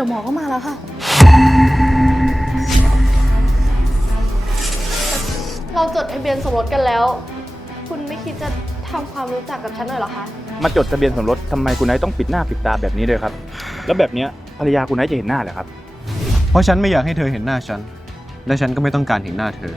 ดี๋ยวหมอก็มาแล้วค่ะ เราจดทะเบียนสมรสกันแล้ว คุณไม่คิดจะทำความรู้จักกับฉันหน่อยเหรอคะ มาจดทะเบียนสมรสทำไมคุณไนท์ต้องปิดหน้าปิดตาแบบนี้ด้วยครับ แล้วแบบเนี้ยภรรยาคุณไนท์จะเห็นหน้าเหรอครับ เพราะฉันไม่อยากให้เธอเห็นหน้าฉัน และฉันก็ไม่ต้องการเห็นหน้าเธอ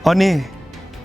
เพราะนี่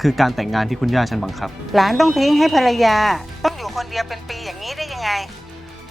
คือการแต่งงานที่คุณย่าฉันบังคับ หลานต้องทิ้งให้ภรรยา ต้องอยู่คนเดียวเป็นปีอย่างนี้ได้ยังไง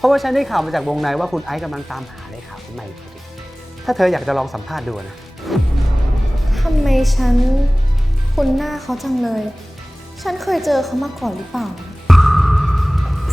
เพราะว่าฉันได้ข่าวมาจากวงในว่าคุณไอซ์กำลังตามหาเลขาคุณใหม่อยู่พอดีถ้าเธออยากจะลองสัมภาษณ์ดูนะ ทำไมฉันคุ้นหน้าเขาจังเลย ฉันเคยเจอเขามาก่อนหรือเปล่า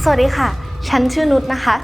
สวัสดีค่ะ ฉันชื่อนุชนะคะ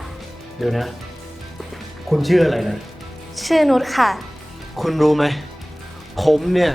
เดี๋ยวนะ คุณชื่ออะไรนะ ชื่อนุชค่ะ คุณรู้ไหม ผมเนี่ย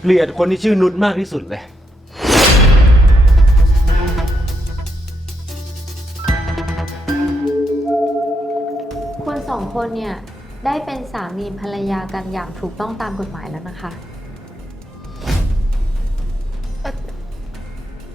เกลียดคนที่ชื่อนุชมากที่สุดเลย องคนเนี่ยได้เป็นสามีภรรยากันอย่างถูกต้องตามกฎหมายแล้วนะคะ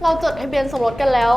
เราจดทะเบียนสมรสกันแล้ว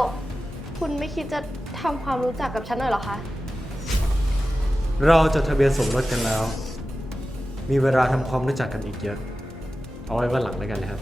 คุณไม่คิดจะทำความรู้จักกับฉันหน่อยเหรอคะ เราจดทะเบียนสมรสกันแล้ว มีเวลาทำความรู้จักกันอีกเยอะ เอาไว้วันหลังแล้วกันนะครับ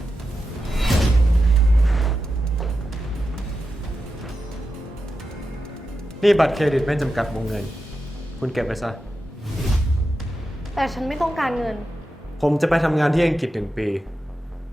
นี่บัตรเครดิตไม่จำกัดวงเงิน คุณเก็บไว้ซะ แต่ฉันไม่ต้องการเงิน ผมจะไปทำงานที่อังกฤษหนึ่งปี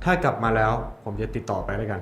ถ้ากลับมาแล้วผมจะติดต่อไปแล้วกัน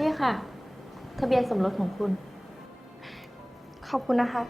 นี่ค่ะ ทะเบียนสมรสของคุณ ขอบคุณนะคะ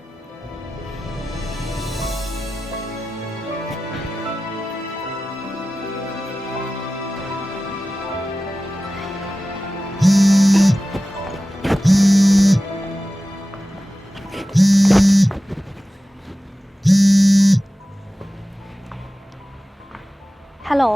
ลโหล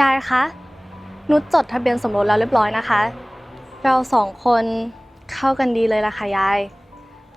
ยายคะ นุชจดทะเบียนสมรสแล้วเรียบร้อยนะคะ เราสองคนเข้ากันดีเลยล่ะค่ะยาย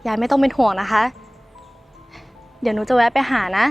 ยายไม่ต้องเป็นห่วงนะคะ เดี๋ยวหนูจะแวะไปหานะ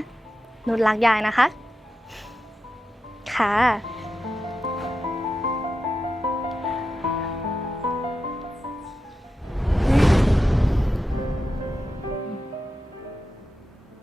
นุชรักยายนะคะ ค่ะ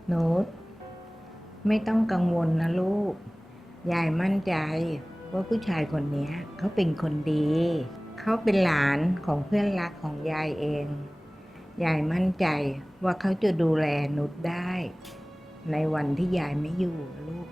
โน้ตไม่ต้องกังวลนะลูก ยายมั่นใจว่าผู้ชายคนเนี้ยเขาเป็นคนดี เขาเป็นหลานของเพื่อนรักของยายเอง ยายมั่นใจว่าเขาจะดูแลนุชได้ ในวันที่ยายไม่อยู่ลูก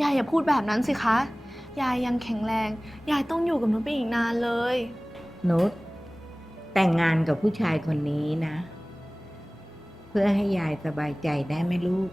ยายอย่าพูดแบบนั้นสิคะ ยายยังแข็งแรง ยายต้องอยู่กับนุชไปอีกนานเลย นุชแต่งงานกับผู้ชายคนนี้นะ เพื่อให้ยายสบายใจได้ไหมลูก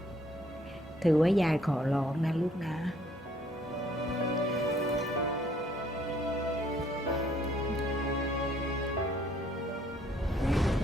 ถือว่ายายขอร้องนะลูกนะ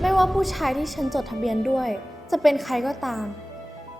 ไม่ว่าผู้ชายที่ฉันจดทะเบียนด้วย จะเป็นใครก็ตาม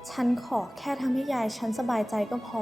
ฉันขอแค่ทำให้ยายฉันสบายใจก็พอ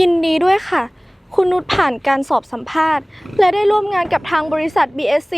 ยินดีด้วยค่ะ คุณนุชผ่านการสอบสัมภาษณ์ และได้ร่วมงานกับทางบริษัท BSC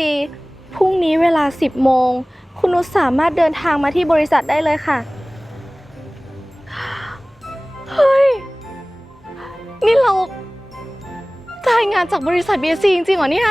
พรุ่งนี้เวลา 10 โมง คุณนุชสามารถเดินทางมาที่บริษัทได้เลยค่ะ เฮ้ย นี่เราได้งานจากบริษัท BSC จริงๆเหรอเนี่ย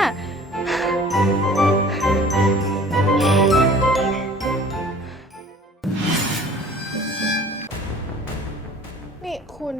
นี่คุณ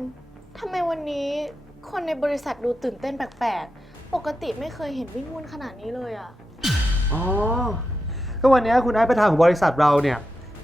ทำไมวันนี้คนในบริษัทดูตื่นเต้นแปลกๆ ปกติไม่เคยเห็นวิ่งวุ่นขนาดนี้เลยอะ อ๋อ ก็วันนี้คุณไอซ์ประธานของบริษัทเราเนี่ย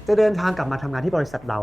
จะเดินทางกลับมาทำงานที่บริษัทเรา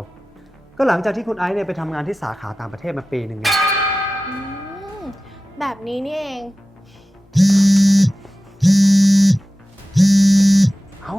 ก็หลังจากที่คุณไอซ์เนี่ยไปทำงานที่สาขาต่างประเทศมาปีหนึ่งไงอืมแบบนี้นี่เอง เอ้า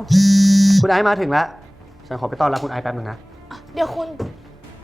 คุณไอซ์มาถึงแล้ว ฉันขอไปต้อนรับคุณไอซ์แป๊บนึงนะ เดี๋ยวคุณ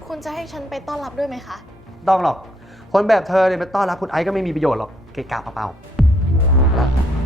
คุณจะให้ฉันไปต้อนรับด้วยไหมคะ ต้องหรอก คนแบบเธอเนี่ยไปต้อนรับคุณไอซ์ก็ไม่มีประโยชน์หรอก เกะกะเปล่าๆ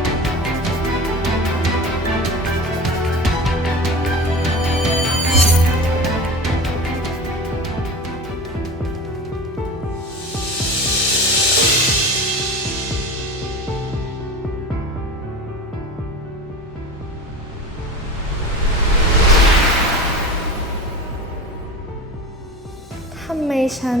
ทำไมฉัน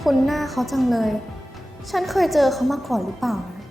คุ้นหน้าเขาจังเลย ฉันเคยเจอเขามาก่อนหรือเปล่านะ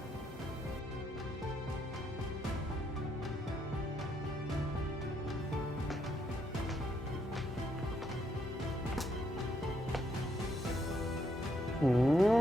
อื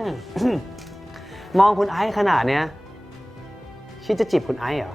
ม มองคุณไอซ์ขนาดเนี้ยคิดจะจีบคุณไอซ์เหรอ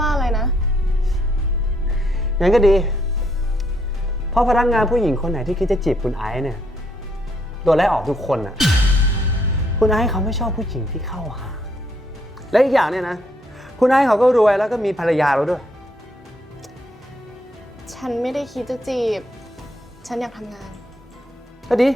ว่าอะไรนะ งั้นก็ดี เพราะพนักงานผู้หญิงคนไหนที่คิดจะจีบคุณไอซ์เนี่ยโดนไล่ออกทุกคนอะคุณไอซ์เขาไม่ชอบผู้หญิงที่เข้าหา และอีกอย่างเนี่ยนะ คุณไอซ์เขาก็รวยแล้วก็มีภรรยาแล้วด้วย ฉันไม่ได้คิดจะจีบ ฉันอยากทำงาน ก็ดี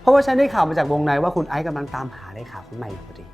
เพราะว่าฉันได้ข่าวมาจากวงในว่าคุณไอซ์กำลังตามหาเลขาคนใหม่อยู่พอดี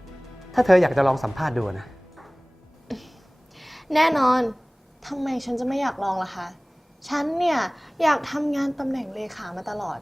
ถ้าเธออยากจะลองสัมภาษณ์ดูนะ แน่นอนทำไมฉันจะไม่อยากลองล่ะคะ ฉันเนี่ยอยากทำงานตำแหน่งเลขามาตลอด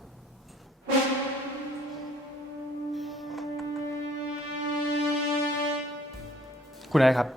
คุณไอซ์ครับ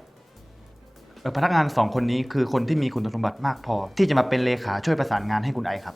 เอ่อพนักงานสองคนนี้คือคนที่มีคุณสมบัติมากพอ ที่จะมาเป็นเลขาช่วยประสานงานให้คุณไอซ์ครับ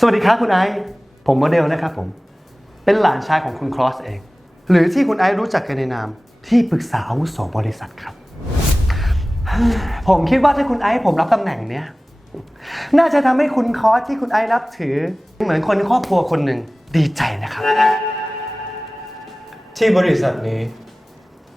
สวัสดีครับคุณไอซ์ผมโมเดลนะครับผม เป็นหลานชายของคุณครอสเอง หรือที่คุณไอซ์รู้จักกันในนาม ที่ปรึกษาอาวุโสบริษัทครับ ผมคิดว่าถ้าคุณไอซ์ผมรับตำแหน่งเนี้ยน่าจะทำให้คุณคอสที่คุณไอซ์รับถือ เหมือนคนในครอบครัวคนหนึ่งดีใจนะครับ ที่บริษัทนี้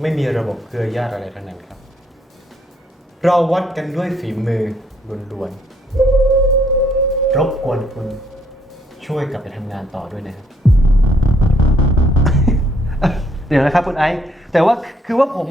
ไม่มีระบบเครือญาติอะไรทั้งนั้นครับ เราวัดกันด้วยฝีมือล้วนๆรบกวนคุณช่วยกลับไปทำงานต่อด้วยนะครับ เดี๋ยวนะครับคุณไอซ์แต่ว่าคือว่าผม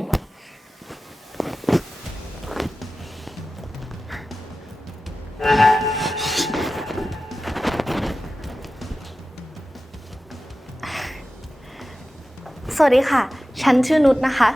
สวัสดีค่ะ ฉันชื่อนุชนะคะ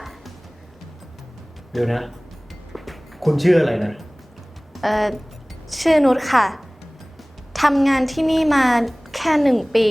เดี๋ยวนะ คุณชื่ออะไรนะ เอ่อ ชื่อนุชค่ะ ทำงานที่นี่มาแค่หนึ่งปี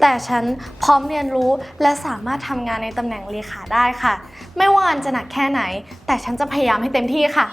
แต่ฉันพร้อมเรียนรู้และสามารถทำงานในตำแหน่งเลขาได้ค่ะ ไม่ว่างานจะหนักแค่ไหน แต่ฉันจะพยายามให้เต็มที่ค่ะ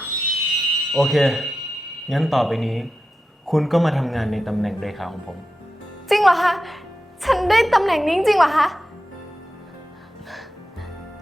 โอเค งั้นต่อไปนี้ คุณก็มาทำงานในตำแหน่งเลขาของผม จริงเหรอคะ ฉันได้ตำแหน่งนี้จริงเหรอคะ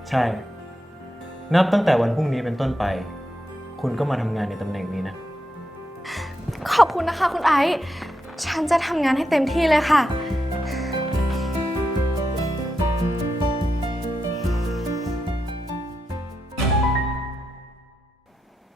ใช่ นับตั้งแต่วันพรุ่งนี้เป็นต้นไป คุณก็มาทำงานในตำแหน่งนี้นะ ขอบคุณนะคะ คุณไอซ์ ฉันจะทำงานให้เต็มที่เลยค่ะ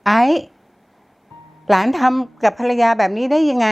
ไอ้หลานทำกับภรรยาแบบนี้ได้ยังไง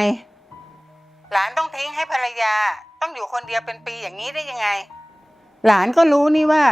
หลานต้องทิ้งให้ภรรยา ต้องอยู่คนเดียวเป็นปีอย่างนี้ได้ยังไง หลานก็รู้นี่ว่า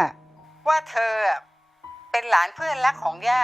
ว่าเธอเป็นหลานเพื่อนรักของย่า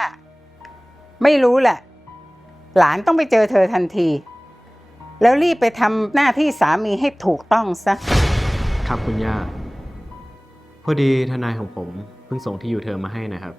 ไม่รู้แหละ หลานต้องไปเจอเธอทันที แล้วรีบไปทำหน้าที่สามีให้ถูกต้องซะ ครับคุณย่า พอดีทนายของผมเพิ่งส่งที่อยู่เธอมาให้นะครับ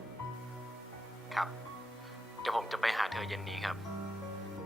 เดี๋ยวผมจะไปหาเธอเย็นนี้ครับ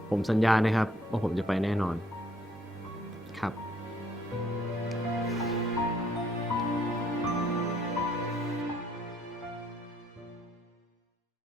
ผมสัญญานะครับ ว่าผมจะไปแน่นอน